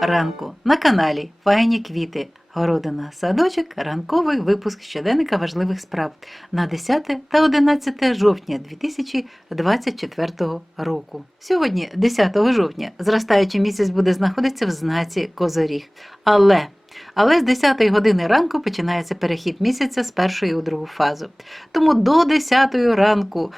ранку на каналі Файні квіти. Городина садочок, ранковий випуск щоденника важливих справ на 10 та 11 жовтня 2024 року. Сьогодні, 10 жовтня, зростаючий місяць буде знаходитися в знаці Козоріг. Але але з 10 години ранку починається перехід місяця з першої у другу фазу. Тому до 10 ранку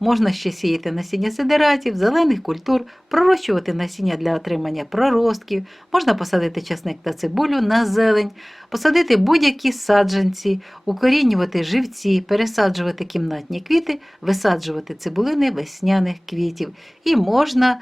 можна ще сіяти насіння сидератів, зелених культур, пророщувати насіння для отримання проростків, можна посадити часник та цибулю на зелень, посадити будь-які саджанці, укорінювати живці, пересаджувати кімнатні квіти, висаджувати цибулини весняних квітів. І можна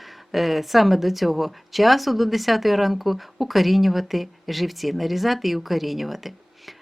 саме до цього часу, до 10 ранку, укорінювати живці, нарізати і укорінювати.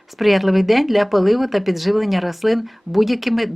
Сприятливий день для поливу та підживлення рослин будь-якими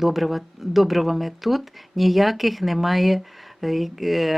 добривами. Тут ніяких немає е, е,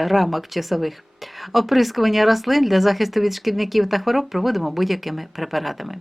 рамок часових. Оприскування рослин для захисту від шкідників та хвороб проводимо будь-якими препаратами.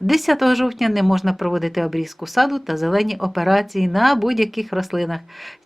10 жовтня не можна проводити обрізку саду та зелені операції на будь-яких рослинах,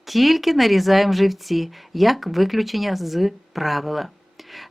тільки нарізаємо живці, як виключення з правила.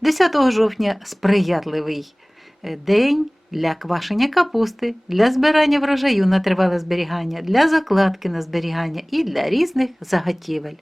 10 жовтня сприятливий е, день для квашення капусти, для збирання врожаю на тривале зберігання, для закладки на зберігання і для різних заготівель.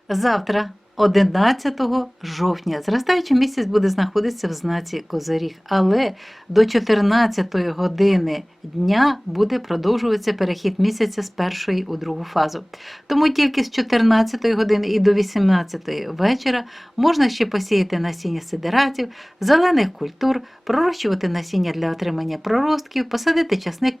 Завтра, 11 жовтня, зростаючий місяць буде знаходитися в знаці Козиріг, але до 14 години дня буде продовжуватися перехід місяця з першої у другу фазу. Тому тільки з 14 години і до 18 вечора можна ще посіяти насіння сидератів, зелених культур, пророщувати насіння для отримання проростків, посадити часник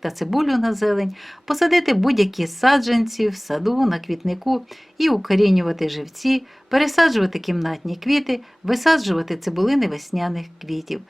та цибулю на зелень, посадити будь-які саджанці в саду, на квітнику і укорінювати живці, пересаджувати кімнатні квіти, висаджувати цибулини весняних квітів.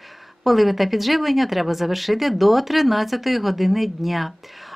Поливи та підживлення треба завершити до 13 години дня.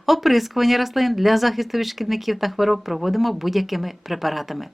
Оприскування рослин для захисту від шкідників та хвороб проводимо будь-якими препаратами.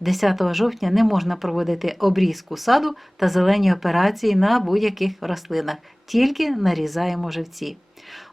10 жовтня не можна проводити обрізку саду та зелені операції на будь-яких рослинах, тільки нарізаємо живці.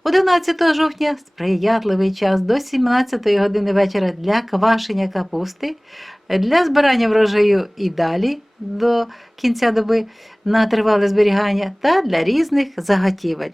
11 жовтня сприятливий час до 17 години вечора для квашення капусти, для збирання врожаю і далі до кінця доби на тривале зберігання та для різних заготівель.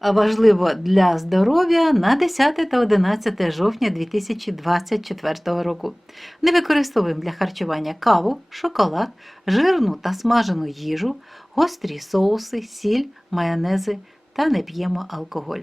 Важливо для здоров'я на 10 та 11 жовтня 2024 року. Не використовуємо для харчування каву, шоколад, жирну та смажену їжу, гострі соуси, сіль, майонези та не п'ємо алкоголь.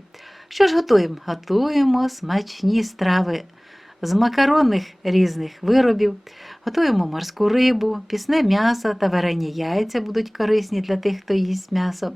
Що ж готуємо? Готуємо смачні страви з макаронних різних виробів, готуємо морську рибу, пісне м'ясо та варені яйця будуть корисні для тих, хто їсть м'ясо.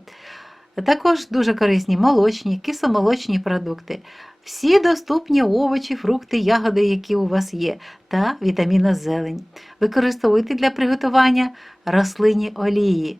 Також дуже корисні молочні, кисломолочні продукти, всі доступні овочі, фрукти, ягоди, які у вас є, та вітаміна зелень. Використовуйте для приготування рослинні олії.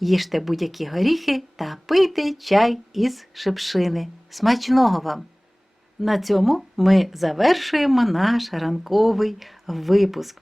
Їжте будь-які горіхи та пийте чай із шипшини. Смачного вам! На цьому ми завершуємо наш ранковий випуск.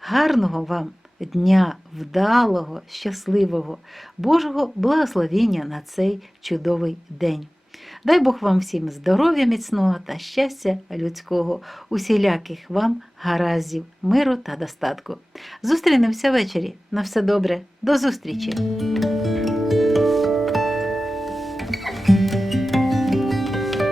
Гарного вам дня, вдалого, щасливого, Божого благословення на цей чудовий день. Дай Бог вам всім здоров'я міцного та щастя людського, усіляких вам гараздів, миру та достатку. Зустрінемося ввечері. На все добре, до зустрічі!